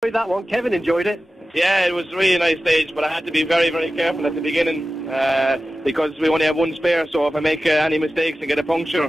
enjoyed that one. Kevin enjoyed it. Yeah, it was a really nice stage, but I had to be very, very careful at the beginning uh, because we only have one spare. So if I make uh, any mistakes and get a puncture,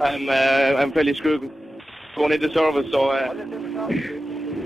I'm uh, I'm fairly screwed going into service. So uh,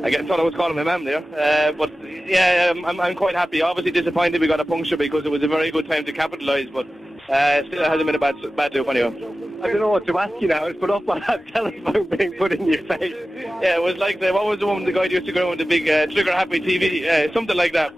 I get, thought I was calling my mum there, uh, but yeah, I'm, I'm quite happy. Obviously disappointed we got a puncture because it was a very good time to capitalise, but uh, still hasn't been a bad bad loop anyway. I don't know what to ask you now. It's put up on that telephone being put in your face. Yeah, it was like the what was the one the guy used to go on with the big uh, trigger happy TV, uh, something like that.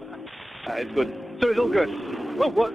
Uh, it's good. So it's all good. Well, what